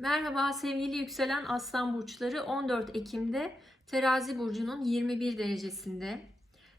Merhaba sevgili yükselen aslan burçları 14 Ekim'de terazi burcunun 21 derecesinde.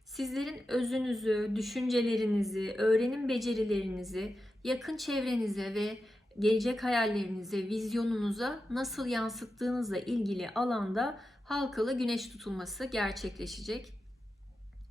Sizlerin özünüzü, düşüncelerinizi, öğrenim becerilerinizi yakın çevrenize ve gelecek hayallerinize, vizyonunuza nasıl yansıttığınızla ilgili alanda halkalı güneş tutulması gerçekleşecek.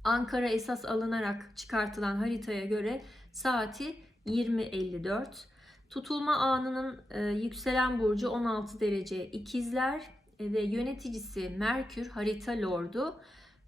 Ankara esas alınarak çıkartılan haritaya göre saati 20.54. Tutulma anının e, yükselen burcu 16 derece ikizler e, ve yöneticisi Merkür harita lordu.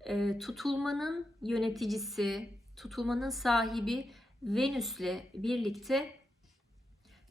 E, tutulmanın yöneticisi, tutulmanın sahibi Venüs'le birlikte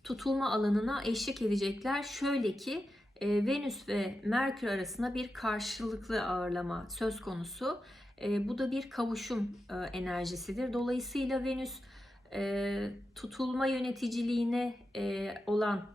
tutulma alanına eşlik edecekler. Şöyle ki e, Venüs ve Merkür arasında bir karşılıklı ağırlama söz konusu. E, bu da bir kavuşum e, enerjisidir. Dolayısıyla Venüs e, tutulma yöneticiliğine e, olan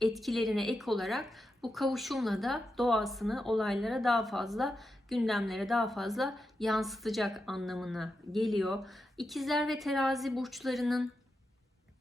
etkilerine ek olarak bu kavuşumla da doğasını olaylara daha fazla gündemlere daha fazla yansıtacak anlamına geliyor. İkizler ve terazi burçlarının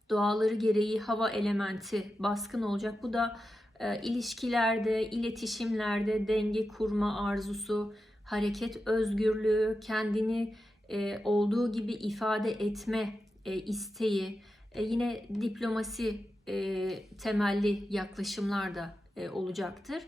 doğaları gereği hava elementi baskın olacak. Bu da e, ilişkilerde, iletişimlerde denge kurma arzusu, hareket özgürlüğü, kendini e, olduğu gibi ifade etme e, isteği, e, yine diplomasi e, temelli yaklaşımlar da e, olacaktır.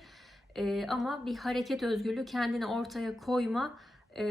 E, ama bir hareket özgürlüğü kendini ortaya koyma, e,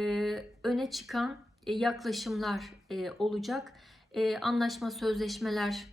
öne çıkan e, yaklaşımlar e, olacak. E, anlaşma, sözleşmeler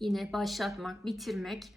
yine başlatmak, bitirmek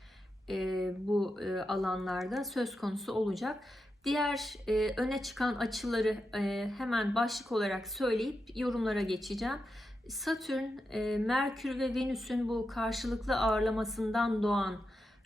e, bu e, alanlarda söz konusu olacak. Diğer e, öne çıkan açıları e, hemen başlık olarak söyleyip yorumlara geçeceğim. Satürn, e, Merkür ve Venüs'ün bu karşılıklı ağırlamasından doğan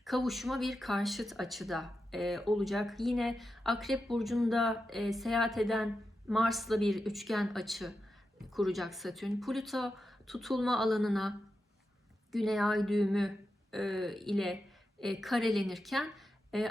kavuşuma bir karşıt açıda e, olacak. Yine Akrep Burcu'nda e, seyahat eden Mars'la bir üçgen açı kuracak Satürn. Plüto tutulma alanına Güney Ay düğümü ile karelenirken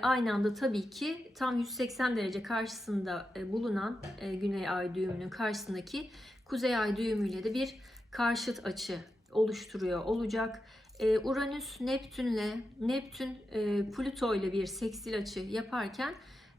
aynı anda tabii ki tam 180 derece karşısında bulunan Güney Ay düğümünün karşısındaki Kuzey Ay düğümüyle de bir karşıt açı oluşturuyor olacak. E, Uranüs Neptünle Neptün e, Plüto ile bir seksil açı yaparken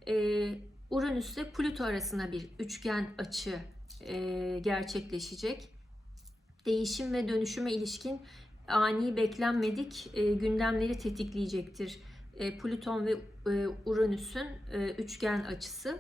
e, Uranüs ile Plüto arasında bir üçgen açı e, gerçekleşecek. Değişim ve dönüşüme ilişkin ani beklenmedik e, gündemleri tetikleyecektir. E, Plüton ve Uranüs'ün üçgen açısı.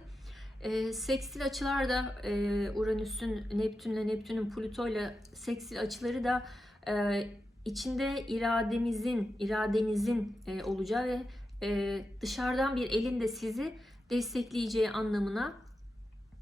E, seksil açılar da e, Uranüs'ün Neptünle Neptün'ün Plüto'yla seksil açıları da e, içinde irademizin iradenizin e, olacağı ve e, dışarıdan bir elin de sizi destekleyeceği anlamına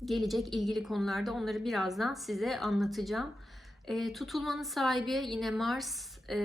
gelecek ilgili konularda onları birazdan size anlatacağım. E, tutulmanın sahibi yine Mars, e, e,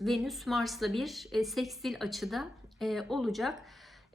Venüs Mars'la bir e, sekstil açıda e, olacak.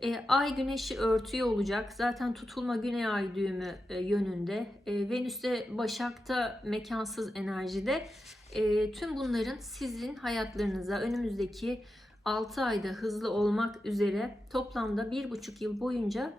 E, ay güneşi örtüyor olacak. Zaten tutulma güney ay düğümü e, yönünde. E, Venüs de Başak'ta mekansız enerjide. E, tüm bunların sizin hayatlarınıza önümüzdeki 6 ayda hızlı olmak üzere toplamda 1,5 yıl boyunca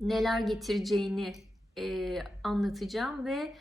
neler getireceğini e, anlatacağım ve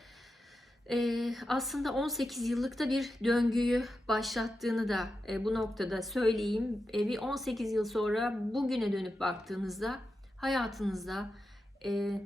e, aslında 18 yıllıkta bir döngüyü başlattığını da e, bu noktada söyleyeyim. E, bir 18 yıl sonra bugüne dönüp baktığınızda hayatınızda e,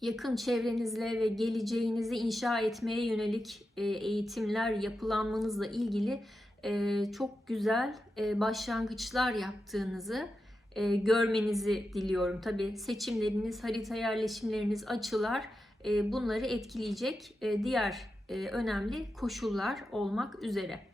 yakın çevrenizle ve geleceğinizi inşa etmeye yönelik e, eğitimler yapılanmanızla ilgili e, çok güzel e, başlangıçlar yaptığınızı e, görmenizi diliyorum. Tabi seçimleriniz, harita yerleşimleriniz, açılar bunları etkileyecek e, diğer e, önemli koşullar olmak üzere.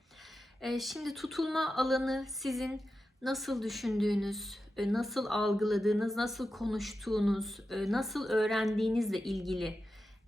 E, şimdi tutulma alanı sizin nasıl düşündüğünüz, e, nasıl algıladığınız, nasıl konuştuğunuz, e, nasıl öğrendiğinizle ilgili.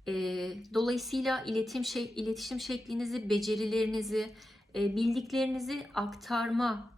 E, dolayısıyla iletişim, şey, iletişim şeklinizi, becerilerinizi, e, bildiklerinizi aktarma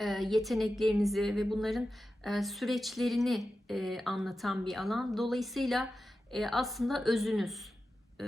e, yeteneklerinizi ve bunların e, süreçlerini e, anlatan bir alan. Dolayısıyla e, aslında özünüz, e,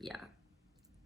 ya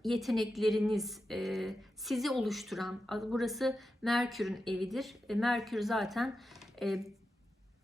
yetenekleriniz e, sizi oluşturan, burası Merkür'ün evidir. E, Merkür zaten e,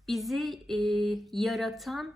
bizi e, yaratan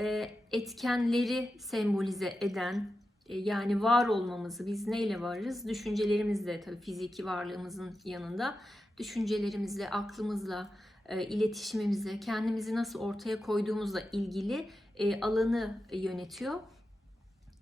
e, etkenleri sembolize eden, e, yani var olmamızı, biz neyle varız? Düşüncelerimizle tabii fiziki varlığımızın yanında düşüncelerimizle, aklımızla, e, iletişimimizle, kendimizi nasıl ortaya koyduğumuzla ilgili e, alanı yönetiyor.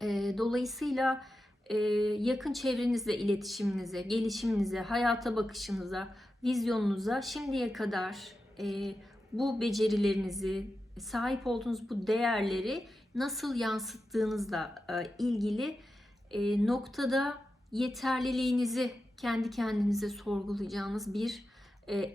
E, dolayısıyla e, yakın çevrenizle iletişiminize, gelişiminize, hayata bakışınıza, vizyonunuza şimdiye kadar bu becerilerinizi, sahip olduğunuz bu değerleri nasıl yansıttığınızla ilgili noktada yeterliliğinizi kendi kendinize sorgulayacağınız bir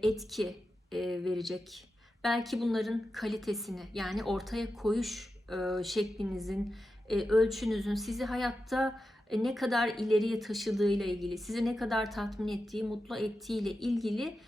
etki verecek. Belki bunların kalitesini yani ortaya koyuş e, şeklinizin, e, ölçünüzün sizi hayatta e, ne kadar ileriye taşıdığıyla ilgili, sizi ne kadar tatmin ettiği, mutlu ettiği ile ilgili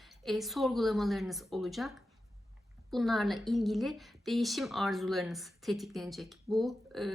sorgulamalarınız olacak. Bunlarla ilgili değişim arzularınız tetiklenecek. Bu e,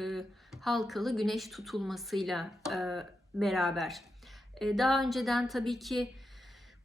halkalı güneş tutulmasıyla e, beraber. E, daha önceden tabii ki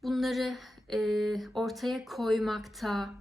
bunları e, ortaya koymakta,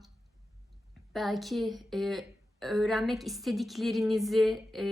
belki e, öğrenmek istediklerinizi e,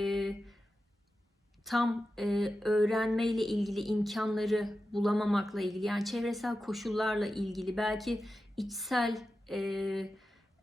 tam e, öğrenmeyle ilgili imkanları bulamamakla ilgili, yani çevresel koşullarla ilgili, belki içsel e,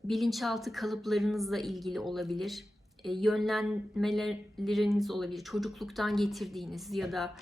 bilinçaltı kalıplarınızla ilgili olabilir. E, yönlenmeleriniz olabilir. Çocukluktan getirdiğiniz ya da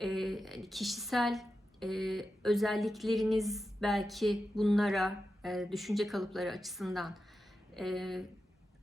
e, kişisel e, özellikleriniz belki bunlara e, düşünce kalıpları açısından e,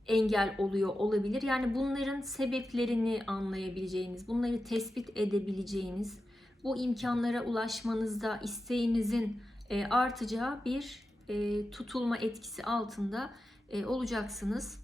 engel oluyor olabilir. Yani bunların sebeplerini anlayabileceğiniz, bunları tespit edebileceğiniz, bu imkanlara ulaşmanızda isteğinizin e, artacağı bir e, tutulma etkisi altında e, olacaksınız.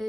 E,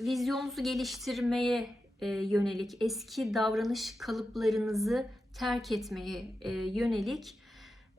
vizyonunuzu geliştirmeye e, yönelik, eski davranış kalıplarınızı terk etmeye e, yönelik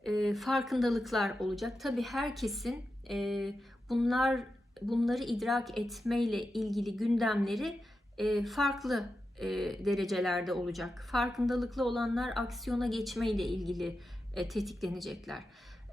e, farkındalıklar olacak. Tabii herkesin e, bunlar bunları idrak etmeyle ilgili gündemleri e, farklı e, derecelerde olacak. Farkındalıklı olanlar aksiyona geçmeyle ilgili e, tetiklenecekler.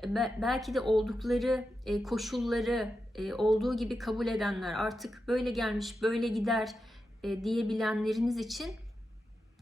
E, be- belki de oldukları e, koşulları e, olduğu gibi kabul edenler artık böyle gelmiş böyle gider e, diyebilenleriniz için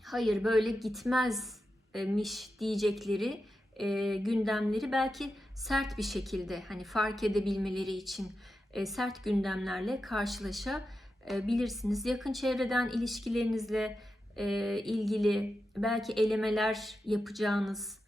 hayır böyle gitmezmiş diyecekleri e, gündemleri belki sert bir şekilde hani fark edebilmeleri için e, sert gündemlerle karşılaşabilirsiniz. Yakın çevreden ilişkilerinizle e, ilgili belki elemeler yapacağınız,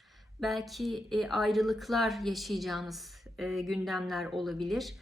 belki e, ayrılıklar yaşayacağınız e, gündemler olabilir.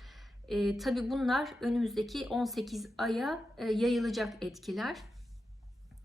E, tabii bunlar önümüzdeki 18 aya e, yayılacak etkiler.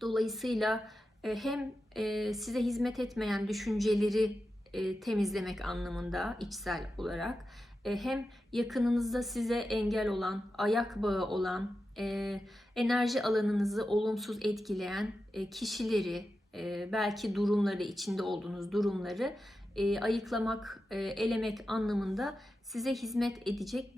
Dolayısıyla e, hem e, size hizmet etmeyen düşünceleri e, temizlemek anlamında içsel olarak e, hem yakınınızda size engel olan, ayak bağı olan, e, enerji alanınızı olumsuz etkileyen e, kişileri, e, belki durumları içinde olduğunuz durumları e, ayıklamak, e, elemek anlamında size hizmet edecek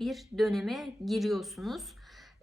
bir döneme giriyorsunuz.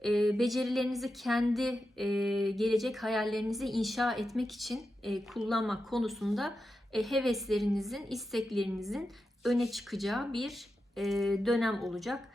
E, becerilerinizi kendi e, gelecek hayallerinizi inşa etmek için e, kullanmak konusunda heveslerinizin, isteklerinizin öne çıkacağı bir e, dönem olacak.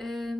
E,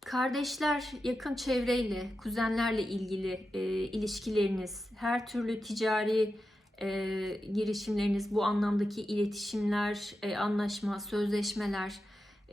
kardeşler, yakın çevreyle, kuzenlerle ilgili e, ilişkileriniz, her türlü ticari e, girişimleriniz, bu anlamdaki iletişimler, e, anlaşma, sözleşmeler,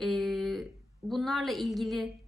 e, bunlarla ilgili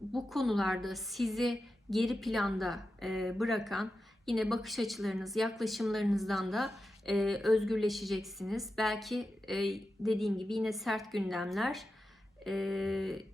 bu konularda sizi geri planda e, bırakan yine bakış açılarınız, yaklaşımlarınızdan da e, özgürleşeceksiniz. Belki e, dediğim gibi yine sert gündemler e,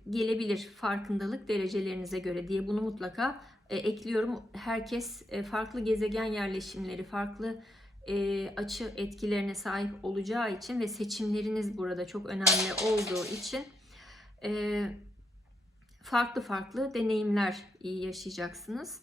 gelebilir farkındalık derecelerinize göre diye bunu mutlaka e, ekliyorum. Herkes e, farklı gezegen yerleşimleri, farklı e, açı etkilerine sahip olacağı için ve seçimleriniz burada çok önemli olduğu için e, farklı farklı deneyimler yaşayacaksınız.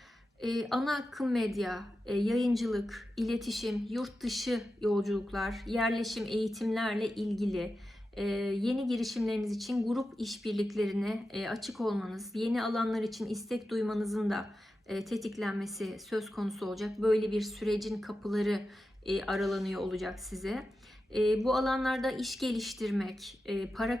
Ee, ana akım medya, e, yayıncılık, iletişim, yurt dışı yolculuklar, yerleşim, eğitimlerle ilgili e, yeni girişimleriniz için grup işbirliklerine e, açık olmanız, yeni alanlar için istek duymanızın da e, tetiklenmesi söz konusu olacak. Böyle bir sürecin kapıları e, aralanıyor olacak size. E, bu alanlarda iş geliştirmek, e, para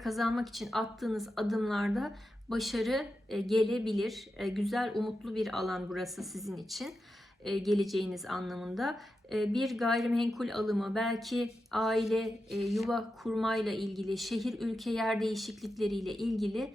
kazanmak için attığınız adımlarda başarı e, gelebilir. E, güzel, umutlu bir alan burası sizin için. e, geleceğiniz anlamında. Bir gayrimenkul alımı, belki aile, yuva kurmayla ilgili, şehir, ülke, yer değişiklikleriyle ilgili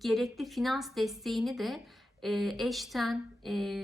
gerekli finans desteğini de eşten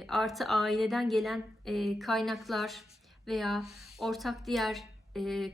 artı aileden gelen kaynaklar veya ortak diğer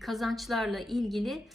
kazançlarla ilgili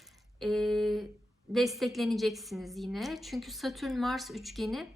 destekleneceksiniz yine. Çünkü Satürn-Mars üçgeni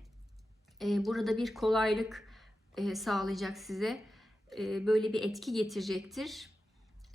e, burada bir kolaylık e, sağlayacak size. E, böyle bir etki getirecektir.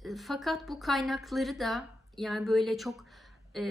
E, fakat bu kaynakları da yani böyle çok e,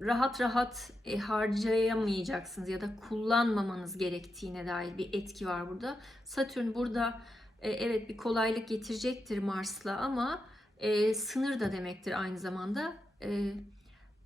rahat rahat e, harcayamayacaksınız ya da kullanmamanız gerektiğine dair bir etki var burada. Satürn burada e, evet bir kolaylık getirecektir Mars'la ama e, sınır da demektir aynı zamanda. E,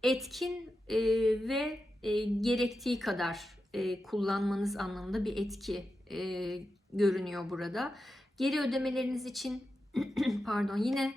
etkin e, ve e, gerektiği kadar e, kullanmanız anlamında bir etki e, görünüyor burada. Geri ödemeleriniz için pardon yine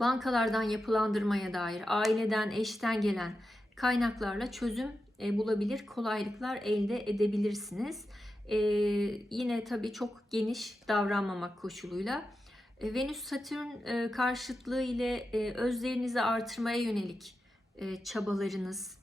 bankalardan yapılandırmaya dair aileden, eşten gelen kaynaklarla çözüm e, bulabilir, kolaylıklar elde edebilirsiniz. E, yine tabii çok geniş davranmamak koşuluyla. E, Venüs-Satürn e, karşıtlığı ile e, özlerinizi artırmaya yönelik e, çabalarınız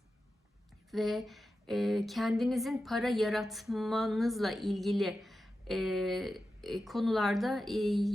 ve e, kendinizin para yaratmanızla ilgili e, konularda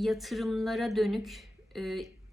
yatırımlara dönük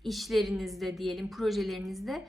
işlerinizde diyelim projelerinizde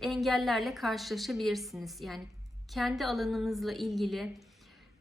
engellerle karşılaşabilirsiniz. Yani kendi alanınızla ilgili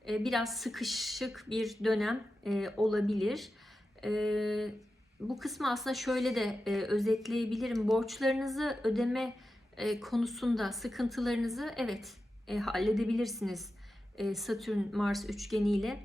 biraz sıkışık bir dönem olabilir. Bu kısmı aslında şöyle de özetleyebilirim. Borçlarınızı ödeme e, konusunda sıkıntılarınızı evet e, halledebilirsiniz. E, Satürn Mars üçgeniyle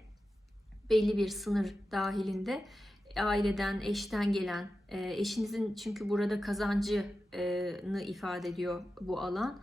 belli bir sınır dahilinde aileden, eşten gelen, e, eşinizin çünkü burada kazancını ifade ediyor bu alan.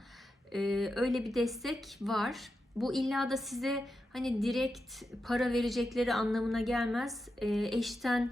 E, öyle bir destek var. Bu illa da size hani direkt para verecekleri anlamına gelmez. E, eşten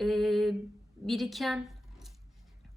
e, biriken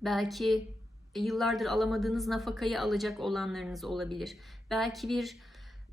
belki yıllardır alamadığınız nafakayı alacak olanlarınız olabilir. Belki bir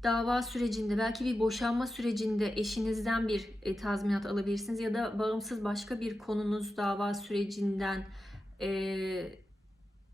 dava sürecinde, belki bir boşanma sürecinde eşinizden bir e, tazminat alabilirsiniz ya da bağımsız başka bir konunuz dava sürecinden e,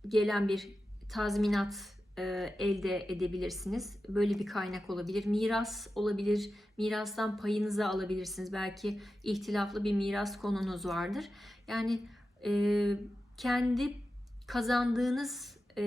gelen bir tazminat e, elde edebilirsiniz. Böyle bir kaynak olabilir. Miras olabilir. Mirastan payınızı alabilirsiniz. Belki ihtilaflı bir miras konunuz vardır. Yani e, kendi kazandığınız e,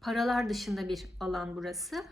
paralar dışında bir alan burası.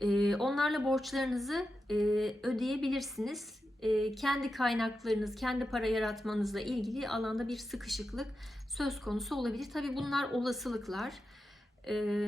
E, onlarla borçlarınızı e, ödeyebilirsiniz. E, kendi kaynaklarınız, kendi para yaratmanızla ilgili alanda bir sıkışıklık söz konusu olabilir. Tabi bunlar olasılıklar. E,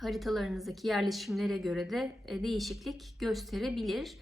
haritalarınızdaki yerleşimlere göre de e, değişiklik gösterebilir.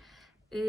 E,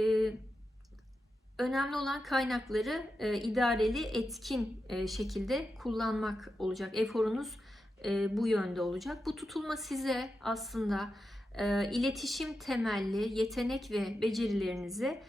önemli olan kaynakları e, idareli, etkin e, şekilde kullanmak olacak. Eforunuz e, bu yönde olacak. Bu tutulma size aslında e, iletişim temelli yetenek ve becerilerinizi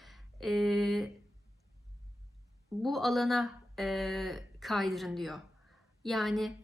e, bu alana e, kaydırın diyor. Yani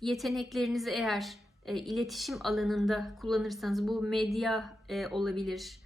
yeteneklerinizi eğer e, iletişim alanında kullanırsanız bu medya e, olabilir,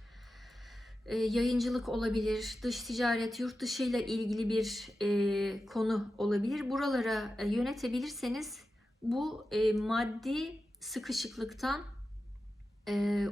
yayıncılık olabilir, dış ticaret, yurt dışı ile ilgili bir e, konu olabilir. Buralara e, yönetebilirseniz bu e, maddi sıkışıklıktan e,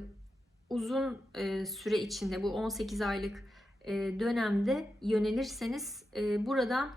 uzun e, süre içinde bu 18 aylık e, dönemde yönelirseniz e, buradan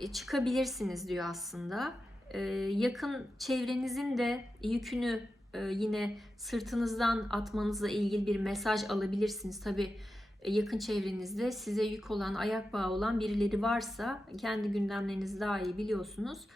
e, çıkabilirsiniz diyor aslında. E, yakın çevrenizin de yükünü e, yine sırtınızdan atmanızla ilgili bir mesaj alabilirsiniz. Tabi yakın çevrenizde size yük olan, ayak bağı olan birileri varsa kendi gündemlerinizi daha iyi biliyorsunuz.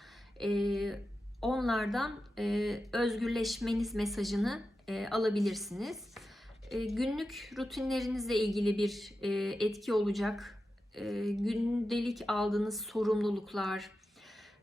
E, onlardan e, özgürleşmeniz mesajını e, alabilirsiniz. E, günlük rutinlerinizle ilgili bir e, etki olacak. E, gündelik aldığınız sorumluluklar,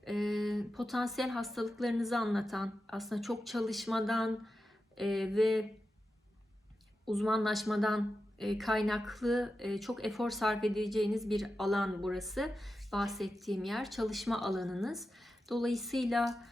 e, potansiyel hastalıklarınızı anlatan, aslında çok çalışmadan e, ve uzmanlaşmadan e, kaynaklı e, çok efor sarf edeceğiniz bir alan burası. Bahsettiğim yer çalışma alanınız. Dolayısıyla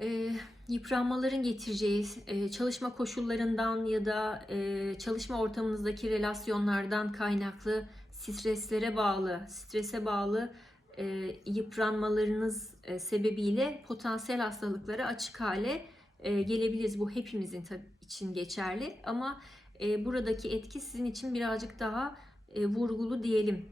e, yıpranmaların getireceği e, çalışma koşullarından ya da e, çalışma ortamınızdaki relasyonlardan kaynaklı streslere bağlı, strese bağlı e, yıpranmalarınız e, sebebiyle potansiyel hastalıklara açık hale e, gelebiliriz. Bu hepimizin için geçerli ama e, buradaki etki sizin için birazcık daha e, vurgulu diyelim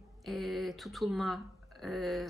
e, tutulma e,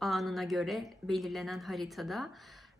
anına göre belirlenen haritada.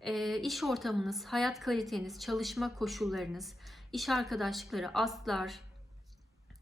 E, iş ortamınız, hayat kaliteniz, çalışma koşullarınız, iş arkadaşlıkları, aslar,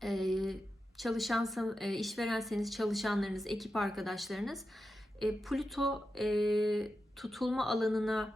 e, çalışan e, işverenseniz çalışanlarınız, ekip arkadaşlarınız e, Plüto e, tutulma alanına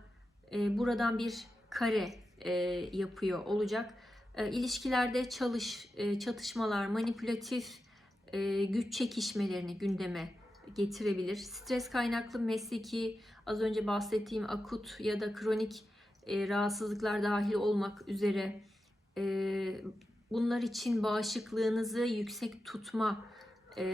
e, buradan bir kare e, yapıyor olacak. E, ilişkilerde çalış, e, çatışmalar, manipülatif e, güç çekişmelerini gündeme getirebilir. Stres kaynaklı mesleki, az önce bahsettiğim akut ya da kronik e, rahatsızlıklar dahil olmak üzere bunlar için bağışıklığınızı yüksek tutma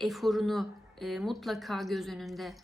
eforunu mutlaka göz önünde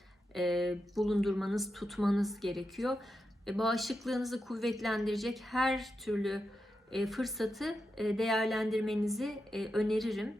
bulundurmanız, tutmanız gerekiyor. Bağışıklığınızı kuvvetlendirecek her türlü fırsatı e, değerlendirmenizi e, öneririm.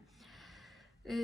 E,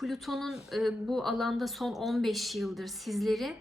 Plüton'un e, bu alanda son 15 yıldır sizleri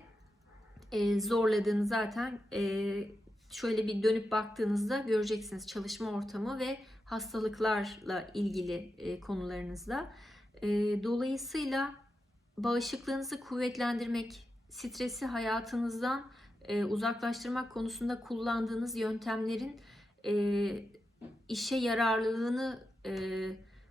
e, zorladığını zaten e, şöyle bir dönüp baktığınızda göreceksiniz çalışma ortamı ve hastalıklarla ilgili e, konularınızda. E, dolayısıyla bağışıklığınızı kuvvetlendirmek, stresi hayatınızdan e, uzaklaştırmak konusunda kullandığınız yöntemlerin e, işe yararlılığını e,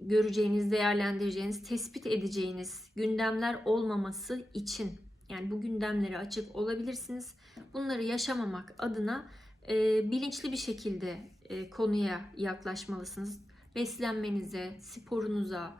göreceğiniz, değerlendireceğiniz, tespit edeceğiniz gündemler olmaması için yani bu gündemlere açık olabilirsiniz. Bunları yaşamamak adına e, bilinçli bir şekilde e, konuya yaklaşmalısınız. Beslenmenize, sporunuza,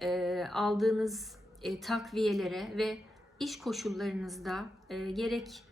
e, aldığınız e, takviyelere ve iş koşullarınızda e, gerek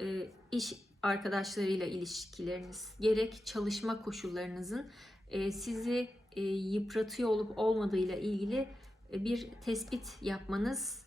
e, iş arkadaşlarıyla ilişkileriniz, gerek çalışma koşullarınızın e, sizi e, yıpratıyor olup olmadığıyla ilgili e, bir tespit yapmanız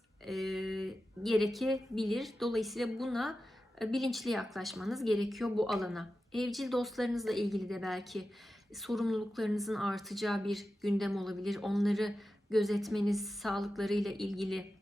gerekebilir. Dolayısıyla buna bilinçli yaklaşmanız gerekiyor bu alana. Evcil dostlarınızla ilgili de belki sorumluluklarınızın artacağı bir gündem olabilir. Onları gözetmeniz, sağlıklarıyla ilgili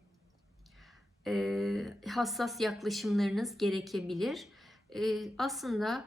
hassas yaklaşımlarınız gerekebilir. E, aslında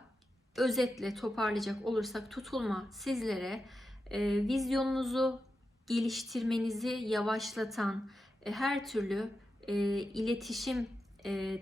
özetle toparlayacak olursak tutulma sizlere e, vizyonunuzu geliştirmenizi yavaşlatan e, her türlü e, iletişim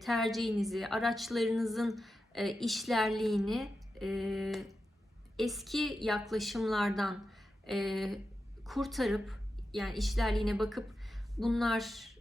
tercihinizi, araçlarınızın işlerliğini eski yaklaşımlardan kurtarıp yani işlerliğine bakıp bunlar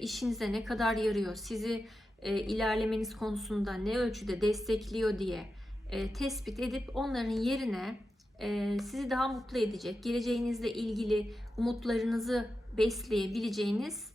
işinize ne kadar yarıyor, sizi e, ilerlemeniz konusunda ne ölçüde destekliyor diye e, tespit edip onların yerine e, sizi daha mutlu edecek, geleceğinizle ilgili umutlarınızı besleyebileceğiniz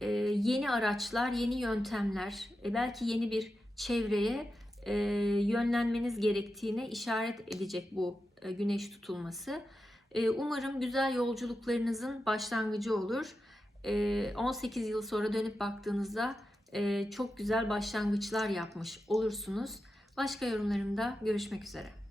e, yeni araçlar, yeni yöntemler, e, belki yeni bir çevreye e, yönlenmeniz gerektiğine işaret edecek bu e, güneş tutulması. E, umarım güzel yolculuklarınızın başlangıcı olur. E, 18 yıl sonra dönüp baktığınızda çok güzel başlangıçlar yapmış olursunuz. Başka yorumlarımda görüşmek üzere.